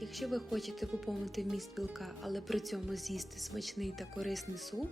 Якщо ви хочете поповнити вміст білка, але при цьому з'їсти смачний та корисний суп,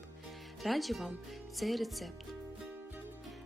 раджу вам цей рецепт.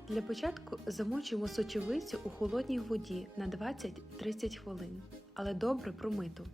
Для початку замочуємо сочовицю у холодній воді на 20-30 хвилин, але добре промиту.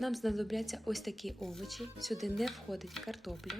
Нам знадобляться ось такі овочі, сюди не входить картопля.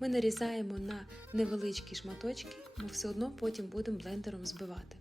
Ми нарізаємо на невеличкі шматочки, ми все одно потім будемо блендером збивати.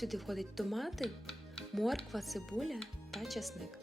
Сюди входять томати, морква, цибуля та часник.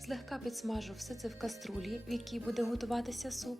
Злегка підсмажу все це в каструлі, в якій буде готуватися суп.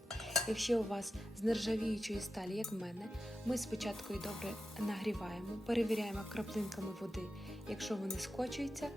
Якщо у вас з нержавіючої сталі, як в мене, ми спочатку її добре нагріваємо, перевіряємо краплинками води. Якщо вони скочуються,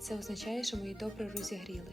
це означає, що ми її добре розігріли.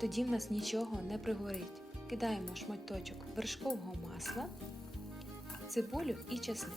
Тоді в нас нічого не пригорить. Кидаємо шматочок вершкового масла, цибулю і чесник.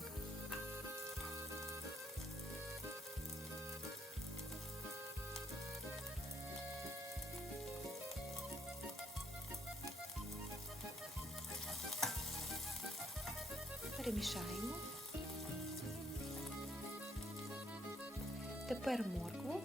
Перемішаємо. Тепер моркву.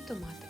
І томати.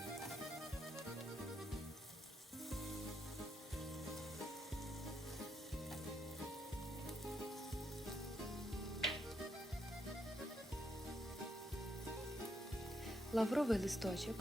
лавровий листочок,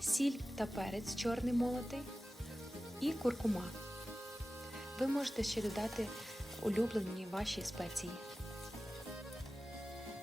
сіль та перець чорний молотий і куркума. Ви можете ще додати улюблені ваші спеції.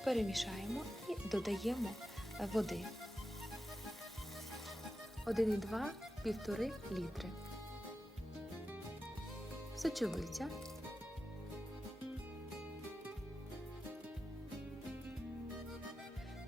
Перемішаємо і додаємо води 1,2-1,5 літри. Сочовиця.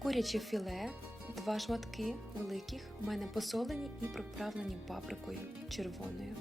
Куряче філе, два шматки великих, у мене посолені і приправлені паприкою червоною.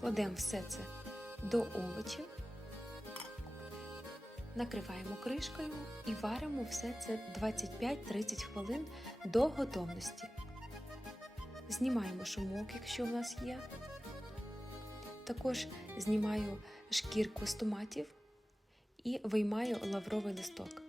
Кладемо все це до овочів, накриваємо кришкою і варимо все це 25-30 хвилин до готовності. Знімаємо шумок, якщо в нас є. Також знімаю шкірку з томатів і виймаю лавровий листок.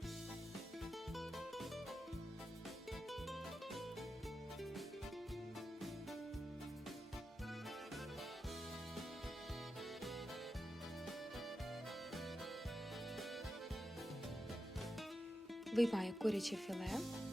Виймаю куряче філе.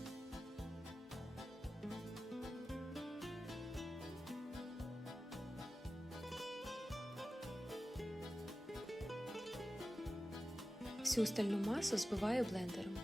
Всю остальну масу збиваю блендером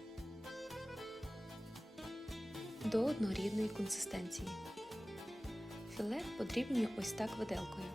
до однорідної консистенції. Філе подрібнюю ось так виделкою.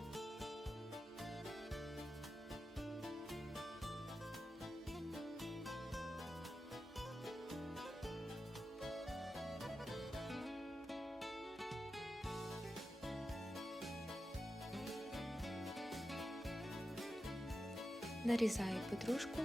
Нарізаю петрушку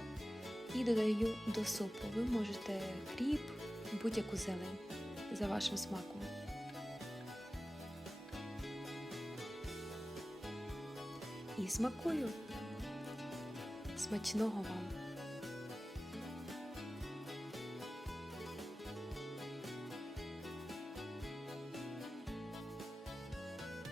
і додаю до супу. Ви можете кріп, будь-яку зелень за вашим смаком. І смакую. Смачного вам!